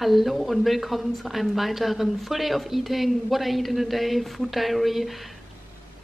Hallo und willkommen zu einem weiteren Full Day of Eating, What I Eat in a Day, Food Diary.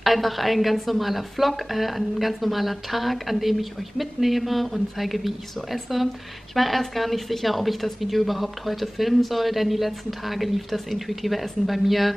Einfach ein ganz normaler Vlog, äh, ein ganz normaler Tag, an dem ich euch mitnehme und zeige, wie ich so esse. Ich war erst gar nicht sicher, ob ich das Video überhaupt heute filmen soll, denn die letzten Tage lief das intuitive Essen bei mir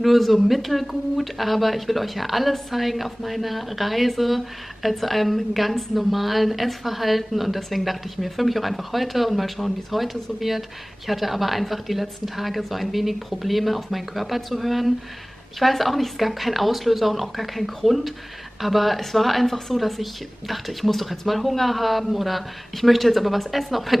nur so mittelgut, aber ich will euch ja alles zeigen auf meiner Reise äh, zu einem ganz normalen Essverhalten und deswegen dachte ich mir, filme ich auch einfach heute und mal schauen, wie es heute so wird. Ich hatte aber einfach die letzten Tage so ein wenig Probleme, auf meinen Körper zu hören. Ich weiß auch nicht, es gab keinen Auslöser und auch gar keinen Grund, aber es war einfach so, dass ich dachte, ich muss doch jetzt mal Hunger haben oder ich möchte jetzt aber was essen, auch wenn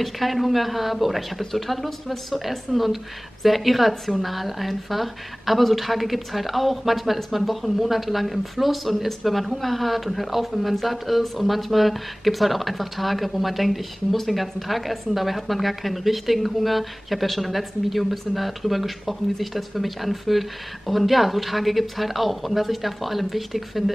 ich keinen Hunger habe oder ich habe jetzt total Lust, was zu essen und sehr irrational einfach. Aber so Tage gibt es halt auch. Manchmal ist man Wochen, Monate lang im Fluss und isst, wenn man Hunger hat und hört auf, wenn man satt ist. Und manchmal gibt es halt auch einfach Tage, wo man denkt, ich muss den ganzen Tag essen. Dabei hat man gar keinen richtigen Hunger. Ich habe ja schon im letzten Video ein bisschen darüber gesprochen, wie sich das für mich anfühlt. Und ja, so Tage gibt es halt auch. Und was ich da vor allem wichtig finde,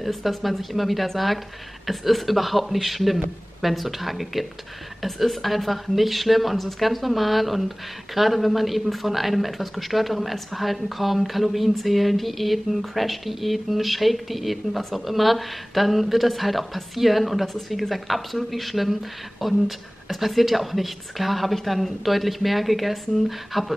ist, dass man sich immer wieder sagt, es ist überhaupt nicht schlimm, wenn es so Tage gibt. Es ist einfach nicht schlimm und es ist ganz normal und gerade wenn man eben von einem etwas gestörteren Essverhalten kommt, Kalorien zählen, Diäten, Crash-Diäten, Shake-Diäten, was auch immer, dann wird das halt auch passieren und das ist wie gesagt absolut nicht schlimm und es passiert ja auch nichts. Klar habe ich dann deutlich mehr gegessen, habe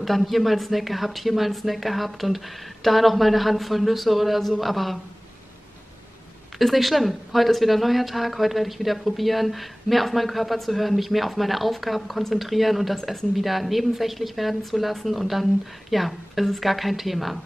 dann hier mal einen Snack gehabt, hier mal einen Snack gehabt und da noch mal eine Handvoll Nüsse oder so, aber ist nicht schlimm. Heute ist wieder ein neuer Tag. Heute werde ich wieder probieren, mehr auf meinen Körper zu hören, mich mehr auf meine Aufgaben konzentrieren und das Essen wieder nebensächlich werden zu lassen. Und dann, ja, ist es gar kein Thema.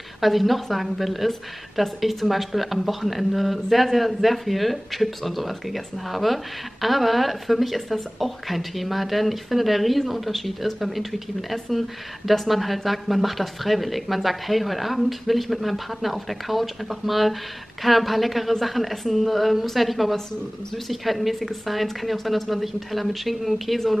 Was ich noch sagen will, ist, dass ich zum Beispiel am Wochenende sehr, sehr, sehr viel Chips und sowas gegessen habe. Aber für mich ist das auch kein Thema, denn ich finde, der Riesenunterschied ist beim intuitiven Essen, dass man halt sagt, man macht das freiwillig. Man sagt, hey, heute Abend will ich mit meinem Partner auf der Couch einfach mal kann ein paar leckere Sachen essen, äh, muss ja nicht mal was Süßigkeitenmäßiges sein. Es kann ja auch sein, dass man sich einen Teller mit Schinken, Käse und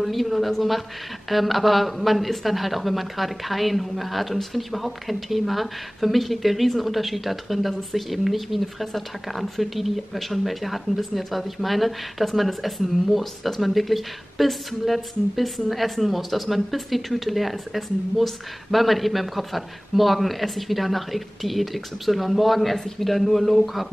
Oliven oder so macht. Ähm, aber man isst dann halt auch, wenn man gerade keinen Hunger hat. Und das finde ich überhaupt kein Thema. Für mich liegt der Riesenunterschied da drin, dass es sich eben nicht wie eine Fressattacke anfühlt. Die, die schon welche hatten, wissen jetzt, was ich meine. Dass man es essen muss. Dass man wirklich bis zum letzten Bissen essen muss. Dass man bis die Tüte leer ist essen muss, weil man eben im Kopf hat, morgen esse ich wieder nach Diät XY, morgen esse ich wieder nur Low Carb,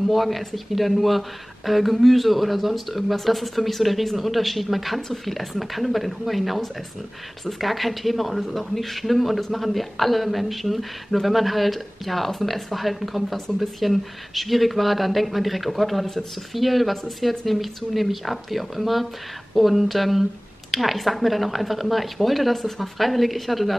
morgen esse ich wieder nur äh, Gemüse oder sonst irgendwas. Das ist für mich so der Riesenunterschied. Man kann zu viel essen, man kann über den Hunger hinaus essen. Das ist gar kein Thema und es ist auch nicht schlimm und das machen wir alle Menschen. Nur wenn man halt ja aus einem Essverhalten kommt, was so ein bisschen schwierig war, dann denkt man direkt, oh Gott, war das jetzt zu viel? Was ist jetzt? Nehme ich zu, nehme ich ab, wie auch immer. Und ähm, ja, ich sage mir dann auch einfach immer, ich wollte das, das war freiwillig, ich hatte da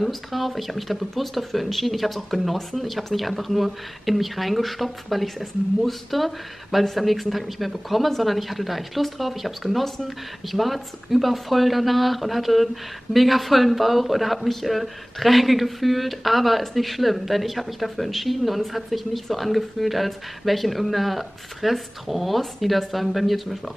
Lust drauf, ich habe mich da bewusst dafür entschieden, ich habe es auch genossen, ich habe es nicht einfach nur in mich reingestopft, weil ich es essen musste, weil ich es am nächsten Tag nicht mehr bekomme, sondern ich hatte da echt Lust drauf, ich habe es genossen, ich war übervoll danach und hatte einen mega vollen Bauch oder habe mich äh, träge gefühlt, aber ist nicht schlimm, denn ich habe mich dafür entschieden und es hat sich nicht so angefühlt, als wäre ich in irgendeiner Fresstrance, wie das dann bei mir zum Beispiel auch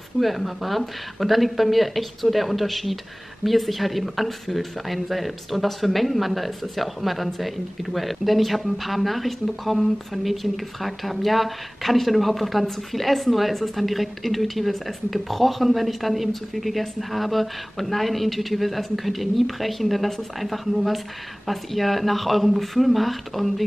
früher immer war. Und da liegt bei mir echt so der Unterschied, wie es sich halt eben anfühlt für einen selbst. Und was für Mengen man da ist, ist ja auch immer dann sehr individuell. Denn ich habe ein paar Nachrichten bekommen von Mädchen, die gefragt haben, ja, kann ich denn überhaupt noch dann zu viel essen oder ist es dann direkt intuitives Essen gebrochen, wenn ich dann eben zu viel gegessen habe? Und nein, intuitives Essen könnt ihr nie brechen, denn das ist einfach nur was, was ihr nach eurem Gefühl macht. Und wie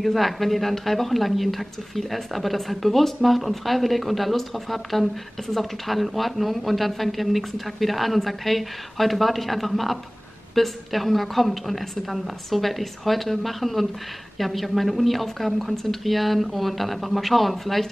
gesagt, wenn ihr dann drei Wochen lang jeden Tag zu viel esst, aber das halt bewusst macht und freiwillig und da Lust drauf habt, dann ist es auch total in Ordnung. Und dann fangt ihr am nächsten Tag wieder an und sagt, hey, heute warte ich einfach mal ab, bis der Hunger kommt und esse dann was. So werde ich es heute machen und ja, mich auf meine Uni-Aufgaben konzentrieren und dann einfach mal schauen. Vielleicht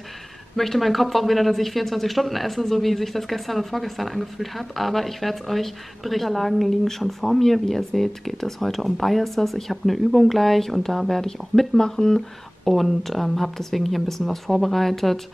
möchte mein Kopf auch wieder, dass ich 24 Stunden esse, so wie sich das gestern und vorgestern angefühlt habe. Aber ich werde es euch berichten. Die Unterlagen liegen schon vor mir. Wie ihr seht, geht es heute um Biases. Ich habe eine Übung gleich und da werde ich auch mitmachen und ähm, habe deswegen hier ein bisschen was vorbereitet.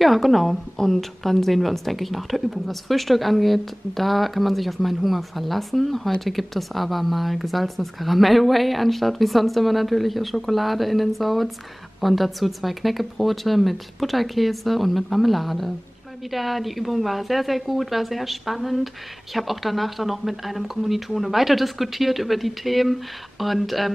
Ja, genau. Und dann sehen wir uns, denke ich, nach der Übung. Was Frühstück angeht, da kann man sich auf meinen Hunger verlassen. Heute gibt es aber mal gesalzenes Karamell-Whey anstatt wie sonst immer natürliche Schokolade in den Soats. Und dazu zwei Knäckebrote mit Butterkäse und mit Marmelade wieder. Die Übung war sehr, sehr gut, war sehr spannend. Ich habe auch danach dann noch mit einem Kommilitone weiter diskutiert über die Themen und ähm,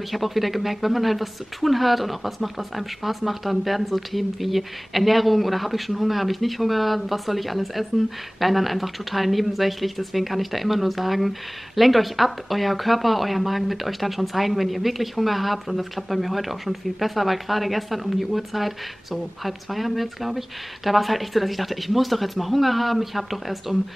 ich habe auch wieder gemerkt, wenn man halt was zu tun hat und auch was macht, was einem Spaß macht, dann werden so Themen wie Ernährung oder habe ich schon Hunger, habe ich nicht Hunger, was soll ich alles essen, werden dann einfach total nebensächlich. Deswegen kann ich da immer nur sagen, lenkt euch ab, euer Körper, euer Magen wird euch dann schon zeigen, wenn ihr wirklich Hunger habt und das klappt bei mir heute auch schon viel besser, weil gerade gestern um die Uhrzeit, so halb zwei haben wir jetzt, glaube ich, da war es halt echt so, dass ich dachte, ich muss doch jetzt mal Hunger haben. Ich habe doch erst um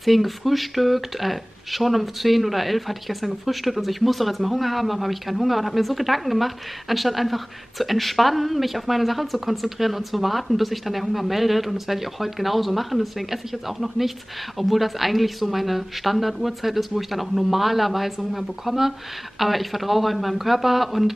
10 gefrühstückt. Äh, schon um 10 oder 11 hatte ich gestern gefrühstückt und so, ich muss doch jetzt mal Hunger haben, warum habe ich keinen Hunger? Und habe mir so Gedanken gemacht, anstatt einfach zu entspannen, mich auf meine Sachen zu konzentrieren und zu warten, bis sich dann der Hunger meldet. Und das werde ich auch heute genauso machen. Deswegen esse ich jetzt auch noch nichts, obwohl das eigentlich so meine Standarduhrzeit ist, wo ich dann auch normalerweise Hunger bekomme. Aber ich vertraue heute meinem Körper und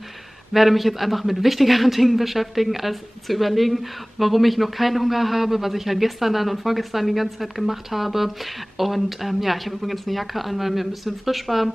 werde mich jetzt einfach mit wichtigeren Dingen beschäftigen, als zu überlegen, warum ich noch keinen Hunger habe, was ich halt gestern dann und vorgestern die ganze Zeit gemacht habe. Und ähm, ja, ich habe übrigens eine Jacke an, weil mir ein bisschen frisch war.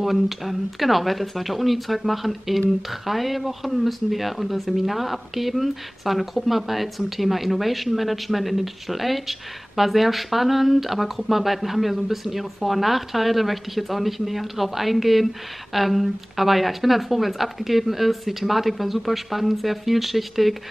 Und ähm, genau, werde jetzt weiter Uni-Zeug machen. In drei Wochen müssen wir unser Seminar abgeben. Es war eine Gruppenarbeit zum Thema Innovation Management in the Digital Age. War sehr spannend, aber Gruppenarbeiten haben ja so ein bisschen ihre Vor- und Nachteile. Möchte ich jetzt auch nicht näher drauf eingehen. Ähm, aber ja, ich bin dann froh, wenn es abgegeben ist. Die Thematik war super spannend, sehr vielschichtig,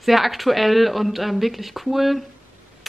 sehr aktuell und ähm, wirklich cool.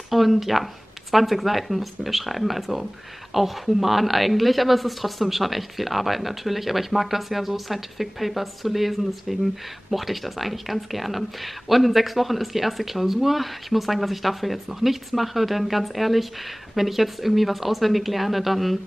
Und ja, 20 Seiten mussten wir schreiben, also auch human eigentlich, aber es ist trotzdem schon echt viel Arbeit natürlich. Aber ich mag das ja so, Scientific Papers zu lesen, deswegen mochte ich das eigentlich ganz gerne. Und in sechs Wochen ist die erste Klausur. Ich muss sagen, dass ich dafür jetzt noch nichts mache, denn ganz ehrlich, wenn ich jetzt irgendwie was auswendig lerne, dann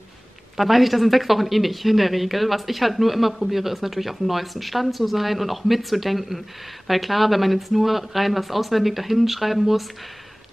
dann weiß ich das in sechs Wochen eh nicht in der Regel. Was ich halt nur immer probiere, ist natürlich auf dem neuesten Stand zu sein und auch mitzudenken. Weil klar, wenn man jetzt nur rein was auswendig dahin schreiben muss,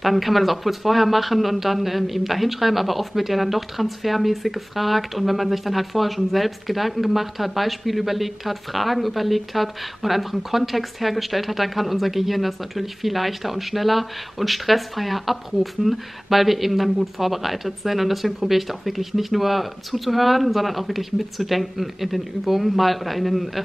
dann kann man das auch kurz vorher machen und dann ähm, eben da hinschreiben, aber oft wird ja dann doch transfermäßig gefragt und wenn man sich dann halt vorher schon selbst Gedanken gemacht hat, Beispiele überlegt hat, Fragen überlegt hat und einfach einen Kontext hergestellt hat, dann kann unser Gehirn das natürlich viel leichter und schneller und stressfreier abrufen, weil wir eben dann gut vorbereitet sind und deswegen probiere ich da auch wirklich nicht nur zuzuhören, sondern auch wirklich mitzudenken in den Übungen mal oder in den äh,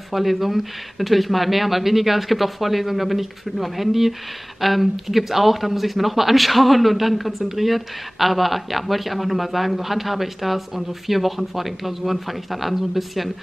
Vorlesungen. Natürlich mal mehr, mal weniger. Es gibt auch Vorlesungen, da bin ich gefühlt nur am Handy. Ähm, die gibt es auch, da muss ich es mir nochmal anschauen und dann konzentriert. Aber ja, wollte ich einfach nur mal sagen, so handhabe ich das und so vier Wochen vor den Klausuren fange ich dann an, so ein bisschen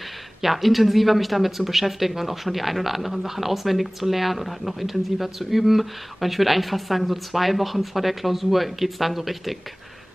ja, intensiver mich damit zu beschäftigen und auch schon die ein oder anderen Sachen auswendig zu lernen oder halt noch intensiver zu üben. Und ich würde eigentlich fast sagen, so zwei Wochen vor der Klausur geht es dann so richtig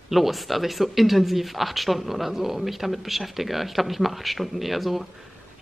los, dass ich so intensiv acht Stunden oder so mich damit beschäftige. Ich glaube nicht mal acht Stunden, eher so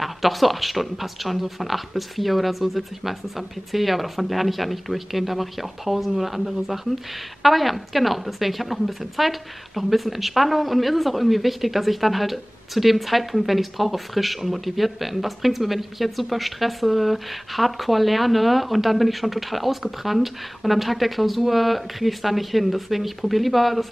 ja, doch so acht Stunden passt schon. So von acht bis vier oder so sitze ich meistens am PC, aber davon lerne ich ja nicht durchgehend. Da mache ich auch Pausen oder andere Sachen. Aber ja, genau, deswegen, ich habe noch ein bisschen Zeit, noch ein bisschen Entspannung und mir ist es auch irgendwie wichtig, dass ich dann halt zu dem Zeitpunkt, wenn ich es brauche, frisch und motiviert bin. Was bringt es mir, wenn ich mich jetzt super stresse, hardcore lerne und dann bin ich schon total ausgebrannt und am Tag der Klausur kriege ich es da nicht hin. Deswegen, ich probiere lieber, das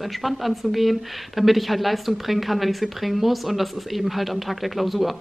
entspannt anzugehen, damit ich halt Leistung bringen kann, wenn ich sie bringen muss und das ist eben halt am Tag der Klausur.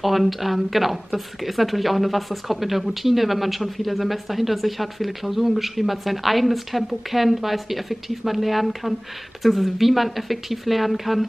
Und ähm, genau, das ist natürlich auch was, das kommt mit der Routine, wenn man schon viele Semester hinter sich hat, viele Klausuren geschrieben hat, sein eigenes Tempo kennt, weiß, wie effektiv man lernen kann, beziehungsweise wie man effektiv lernen kann.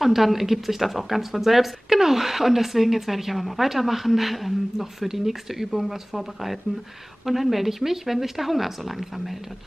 Und dann ergibt sich das auch ganz von selbst. Genau, und deswegen jetzt werde ich aber mal weitermachen, ähm, noch für die nächste Übung was vorbereiten. Und dann melde ich mich, wenn sich der Hunger so langsam meldet.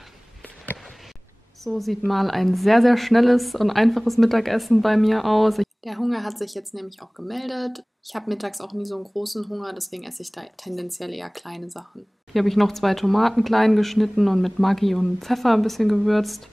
So sieht mal ein sehr, sehr schnelles und einfaches Mittagessen bei mir aus. Der Hunger hat sich jetzt nämlich auch gemeldet. Ich habe mittags auch nie so einen großen Hunger, deswegen esse ich da tendenziell eher kleine Sachen. Hier habe ich noch zwei Tomaten klein geschnitten und mit Maggi und Pfeffer ein bisschen gewürzt.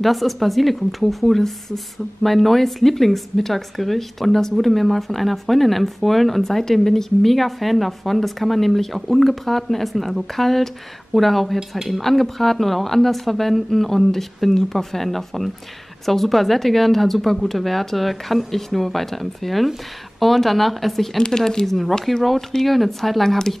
Das ist Basilikum-Tofu. Das ist mein neues Lieblingsmittagsgericht. Und das wurde mir mal von einer Freundin empfohlen. Und seitdem bin ich mega Fan davon. Das kann man nämlich auch ungebraten essen, also kalt. Oder auch jetzt halt eben angebraten oder auch anders verwenden. Und ich bin super Fan davon. Ist auch super sättigend, hat super gute Werte, kann ich nur weiterempfehlen. Und danach esse ich entweder diesen Rocky Road Riegel. Eine Zeit lang habe ich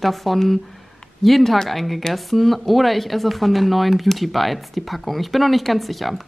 davon jeden Tag eingegessen oder ich esse von den neuen Beauty Bites die Packung. Ich bin noch nicht ganz sicher.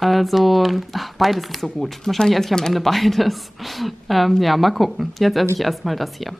Also, ach, beides ist so gut. Wahrscheinlich esse ich am Ende beides. Ähm, ja, mal gucken. Jetzt esse ich erstmal das hier.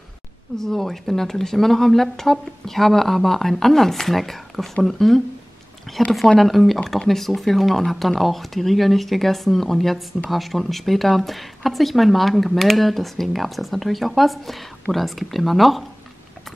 So, ich bin natürlich immer noch am Laptop. Ich habe aber einen anderen Snack gefunden. Ich hatte vorhin dann irgendwie auch doch nicht so viel Hunger und habe dann auch die Riegel nicht gegessen. Und jetzt, ein paar Stunden später, hat sich mein Magen gemeldet. Deswegen gab es jetzt natürlich auch was. Oder es gibt immer noch.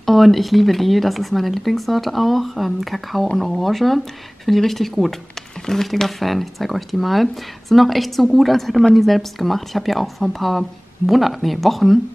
Und ich liebe die. Das ist meine Lieblingssorte auch. Ähm, Kakao und Orange. Ich finde die richtig gut. Ich bin ein richtiger Fan. Ich zeige euch die mal. Sind auch echt so gut, als hätte man die selbst gemacht. Ich habe ja auch vor ein paar Monaten, nee, Wochen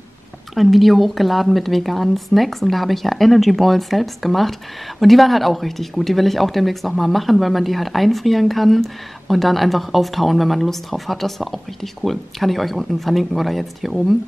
ein Video hochgeladen mit veganen Snacks und da habe ich ja Energy Balls selbst gemacht und die waren halt auch richtig gut. Die will ich auch demnächst nochmal machen, weil man die halt einfrieren kann und dann einfach auftauen, wenn man Lust drauf hat. Das war auch richtig cool. Kann ich euch unten verlinken oder jetzt hier oben.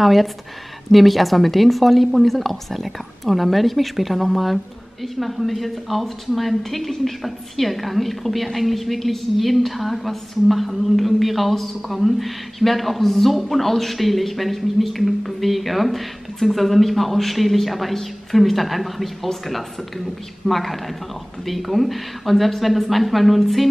Aber jetzt nehme ich erstmal mit denen vorlieb und die sind auch sehr lecker. Und dann melde ich mich später nochmal. Ich mache mich jetzt auf zu meinem täglichen Spaziergang. Ich probiere eigentlich wirklich jeden Tag was zu machen und irgendwie rauszukommen. Ich werde auch so unausstehlich, wenn ich mich nicht genug bewege, beziehungsweise nicht mal ausstehlich, aber ich fühle mich dann einfach nicht ausgelastet genug. Ich mag halt einfach auch Bewegung. Und selbst wenn das manchmal nur ein 10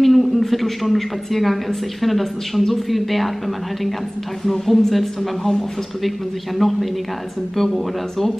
Minuten, Viertelstunde Spaziergang ist, ich finde, das ist schon so viel wert, wenn man halt den ganzen Tag nur rumsitzt und beim Homeoffice bewegt man sich ja noch weniger als im Büro oder so.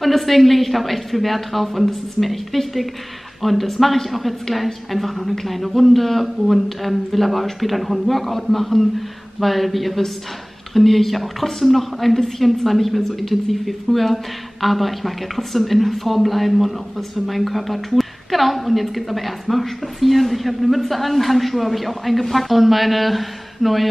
Und deswegen lege ich da auch echt viel Wert drauf und das ist mir echt wichtig. Und das mache ich auch jetzt gleich. Einfach noch eine kleine Runde und ähm, will aber später noch ein Workout machen, weil, wie ihr wisst, trainiere ich ja auch trotzdem noch ein bisschen. Zwar nicht mehr so intensiv wie früher, aber ich mag ja trotzdem in Form bleiben und auch was für meinen Körper tun. Genau, und jetzt geht es aber erstmal spazieren. Ich habe eine Mütze an, Handschuhe habe ich auch eingepackt und meine neue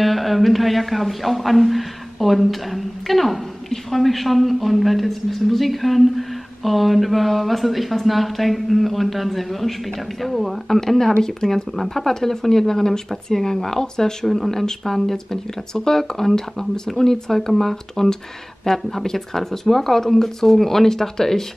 äh, Winterjacke habe ich auch an. Und ähm, genau, ich freue mich schon und werde jetzt ein bisschen Musik hören und über was weiß ich was nachdenken und dann sehen wir uns später wieder. So, am Ende habe ich übrigens mit meinem Papa telefoniert während dem Spaziergang, war auch sehr schön und entspannt. Jetzt bin ich wieder zurück und habe noch ein bisschen Uni-Zeug gemacht und habe ich jetzt gerade fürs Workout umgezogen und ich dachte, ich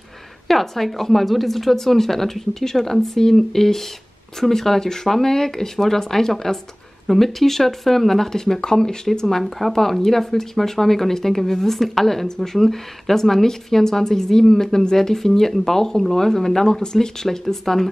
ja, zeigt auch mal so die Situation. Ich werde natürlich ein T-Shirt anziehen. Ich fühle mich relativ schwammig. Ich wollte das eigentlich auch erst nur mit T-Shirt filmen. Dann dachte ich mir, komm, ich stehe zu meinem Körper und jeder fühlt sich mal schwammig. Und ich denke, wir wissen alle inzwischen, dass man nicht 24-7 mit einem sehr definierten Bauch rumläuft. Und wenn da noch das Licht schlecht ist, dann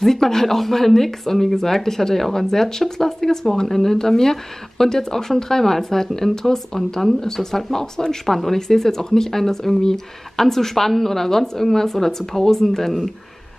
sieht man halt auch mal nichts. Und wie gesagt, ich hatte ja auch ein sehr chipslastiges Wochenende hinter mir und jetzt auch schon drei Mahlzeiten intus. Und dann ist das halt mal auch so entspannt. Und ich sehe es jetzt auch nicht ein, das irgendwie anzuspannen oder sonst irgendwas oder zu pausen, denn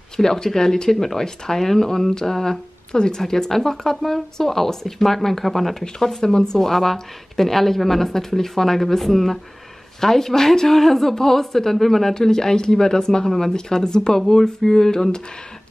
ich will ja auch die Realität mit euch teilen und äh, so sieht es halt jetzt einfach gerade mal so aus. Ich mag meinen Körper natürlich trotzdem und so, aber ich bin ehrlich, wenn man das natürlich vor einer gewissen Reichweite oder so postet, dann will man natürlich eigentlich lieber das machen, wenn man sich gerade super wohl fühlt und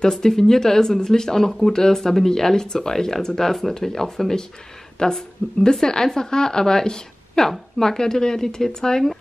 das definierter ist und das Licht auch noch gut ist. Da bin ich ehrlich zu euch. Also da ist natürlich auch für mich das ein bisschen einfacher, aber ich ja, mag ja die Realität zeigen.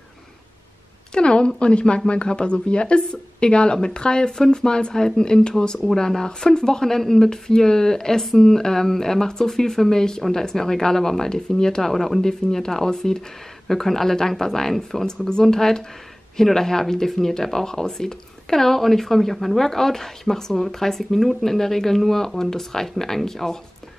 Genau, und ich mag meinen Körper so, wie er ist. Egal ob mit drei, fünf Mahlzeiten Intus oder nach fünf Wochenenden mit viel Essen. Ähm, er macht so viel für mich und da ist mir auch egal, ob er mal definierter oder undefinierter aussieht. Wir können alle dankbar sein für unsere Gesundheit. Hin oder her, wie definiert der Bauch aussieht. Genau, und ich freue mich auf mein Workout. Ich mache so 30 Minuten in der Regel nur und das reicht mir eigentlich auch.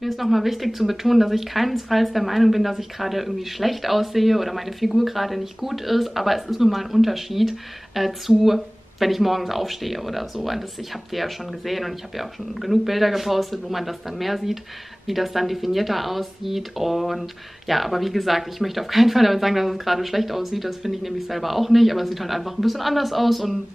Mir ist nochmal wichtig zu betonen, dass ich keinesfalls der Meinung bin, dass ich gerade irgendwie schlecht aussehe oder meine Figur gerade nicht gut ist, aber es ist nun mal ein Unterschied äh, zu wenn ich morgens aufstehe oder so. Und das, ich habe die ja schon gesehen und ich habe ja auch schon genug Bilder gepostet, wo man das dann mehr sieht, wie das dann definierter aussieht. Und ja, aber wie gesagt, ich möchte auf keinen Fall damit sagen, dass es gerade schlecht aussieht. Das finde ich nämlich selber auch nicht. Aber es sieht halt einfach ein bisschen anders aus und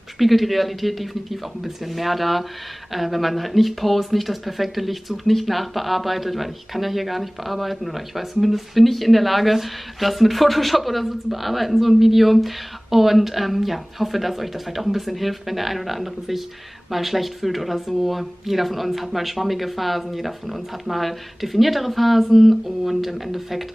spiegelt die Realität definitiv auch ein bisschen mehr da. Äh, wenn man halt nicht post, nicht das perfekte Licht sucht, nicht nachbearbeitet, weil ich kann ja hier gar nicht bearbeiten oder ich weiß zumindest, bin ich in der Lage, das mit Photoshop oder so zu bearbeiten, so ein Video. Und ähm, ja, hoffe, dass euch das vielleicht auch ein bisschen hilft, wenn der ein oder andere sich mal schlecht fühlt oder so. Jeder von uns hat mal schwammige Phasen, jeder von uns hat mal definiertere Phasen und im Endeffekt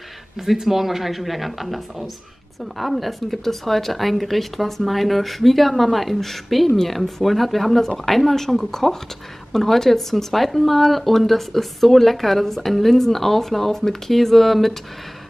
sieht es morgen wahrscheinlich schon wieder ganz anders aus. Zum Abendessen gibt es heute ein Gericht, was meine Schwiegermama in Spee mir empfohlen hat. Wir haben das auch einmal schon gekocht und heute jetzt zum zweiten Mal und das ist so lecker. Das ist ein Linsenauflauf mit Käse, mit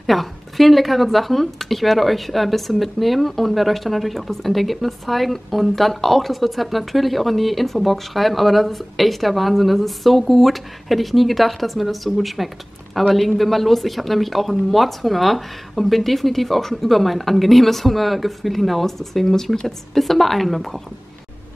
ja, vielen leckeren Sachen. Ich werde euch äh, ein bisschen mitnehmen und werde euch dann natürlich auch das Endergebnis zeigen und dann auch das Rezept natürlich auch in die Infobox schreiben. Aber das ist echt der Wahnsinn. Das ist so gut. Hätte ich nie gedacht, dass mir das so gut schmeckt. Aber legen wir mal los. Ich habe nämlich auch einen Mordshunger und bin definitiv auch schon über mein angenehmes Hungergefühl hinaus. Deswegen muss ich mich jetzt ein bisschen beeilen beim Kochen.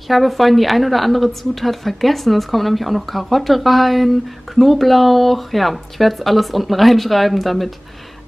Ich habe vorhin die ein oder andere Zutat vergessen. Es kommt nämlich auch noch Karotte rein, Knoblauch. Ja, ich werde es alles unten reinschreiben, damit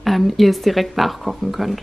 ähm, ihr es direkt nachkochen könnt.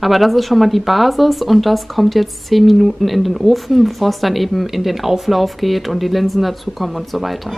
Aber das ist schon mal die Basis und das kommt jetzt 10 Minuten in den Ofen, bevor es dann eben in den Auflauf geht und die Linsen dazukommen und so weiter.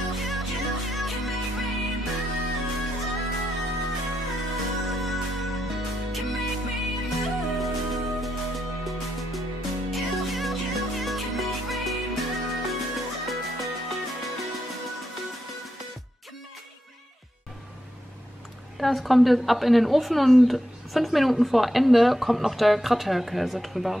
Das kommt jetzt ab in den Ofen und fünf Minuten vor Ende kommt noch der Gratterkäse drüber.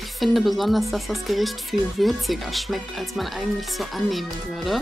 Ich finde besonders, dass das Gericht viel würziger schmeckt, als man eigentlich so annehmen würde.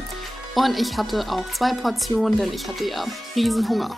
Und ich hatte auch zwei Portionen, denn ich hatte ja riesen Hunger.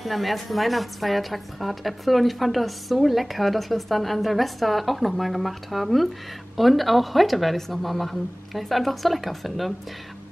Hatten am ersten Weihnachtsfeiertag Bratäpfel und ich fand das so lecker, dass wir es dann an Silvester auch nochmal gemacht haben. Und auch heute werde ich es nochmal machen, weil ich es einfach so lecker finde.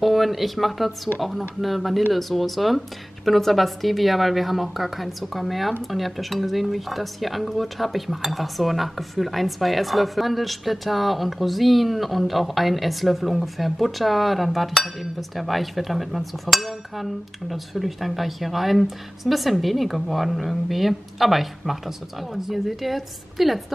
Und ich mache dazu auch noch eine Vanillesoße. Ich benutze aber Stevia, weil wir haben auch gar keinen Zucker mehr. Und ihr habt ja schon gesehen, wie ich das hier angerührt habe. Ich mache einfach so nach Gefühl ein, zwei Esslöffel Mandelsplitter und Rosinen und auch ein Esslöffel ungefähr Butter. Dann warte ich halt eben, bis der weich wird, damit man es so verrühren kann. Und das fülle ich dann gleich hier rein. Ist ein bisschen wenig geworden irgendwie. Aber ich mache das jetzt einfach. Und hier seht ihr jetzt die letzte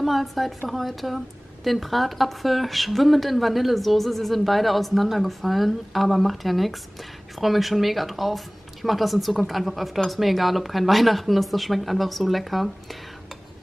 Mahlzeit für heute den Bratapfel schwimmend in Vanillesoße. Sie sind beide auseinandergefallen, aber macht ja nichts. Ich freue mich schon mega drauf. Ich mache das in Zukunft einfach öfter. Ist mir egal, ob kein Weihnachten ist. Das schmeckt einfach so lecker.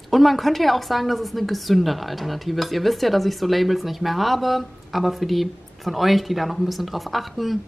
Und man könnte ja auch sagen, dass es eine gesündere Alternative ist. Ihr wisst ja, dass ich so Labels nicht mehr habe. Aber für die von euch, die da noch ein bisschen drauf achten,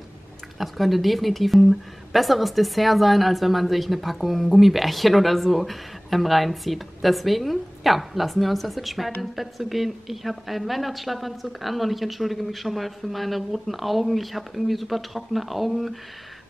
das könnte definitiv ein besseres Dessert sein, als wenn man sich eine Packung Gummibärchen oder so ähm, reinzieht. Deswegen, ja, lassen wir uns das jetzt schmecken. Zeit ins Bett zu gehen. Ich habe einen Weihnachtsschlafanzug an und ich entschuldige mich schon mal für meine roten Augen. Ich habe irgendwie super trockene Augen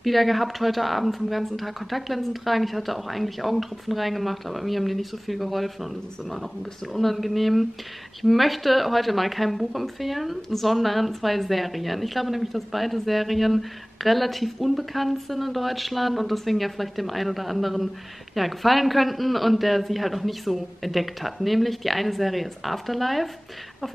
wieder gehabt heute Abend vom ganzen Tag Kontaktlinsen tragen. Ich hatte auch eigentlich Augentropfen reingemacht, aber mir haben die nicht so viel geholfen und es ist immer noch ein bisschen unangenehm. Ich möchte heute mal kein Buch empfehlen, sondern zwei Serien. Ich glaube nämlich, dass beide Serien relativ unbekannt sind in Deutschland und deswegen ja vielleicht dem einen oder anderen ja, gefallen könnten und der sie halt noch nicht so entdeckt hat. Nämlich die eine Serie ist Afterlife auf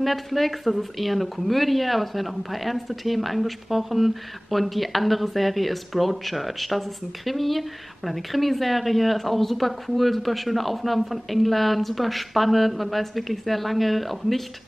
Netflix. Das ist eher eine Komödie, aber es werden auch ein paar ernste Themen angesprochen. Und die andere Serie ist Broadchurch. Das ist ein Krimi oder eine Krimiserie. Ist auch super cool, super schöne Aufnahmen von England, super spannend. Man weiß wirklich sehr lange auch nicht,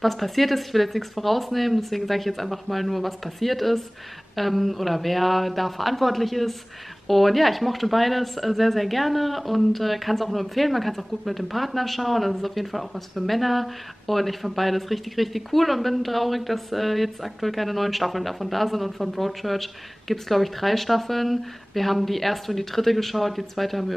was passiert ist. Ich will jetzt nichts vorausnehmen, deswegen sage ich jetzt einfach mal nur, was passiert ist ähm, oder wer da verantwortlich ist. Und ja, ich mochte beides äh, sehr, sehr gerne und äh, kann es auch nur empfehlen. Man kann es auch gut mit dem Partner schauen. Das ist auf jeden Fall auch was für Männer. Und ich fand beides richtig, richtig cool und bin traurig, dass äh, jetzt aktuell keine neuen Staffeln davon da sind. Und von Broadchurch gibt es, glaube ich, drei Staffeln. Wir haben die erste und die dritte geschaut, die zweite haben wir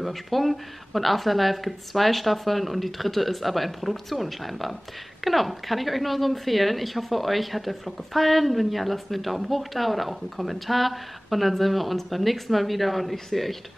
übersprungen. Und Afterlife gibt es zwei Staffeln und die dritte ist aber in Produktion scheinbar. Genau, kann ich euch nur so empfehlen. Ich hoffe, euch hat der Vlog gefallen. Wenn ja, lasst einen Daumen hoch da oder auch einen Kommentar. Und dann sehen wir uns beim nächsten Mal wieder. Und ich sehe echt,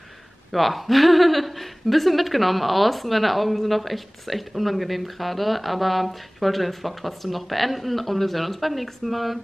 ja, ein bisschen mitgenommen aus. Meine Augen sind auch echt, echt unangenehm gerade. Aber ich wollte den Vlog trotzdem noch beenden. Und wir sehen uns beim nächsten Mal.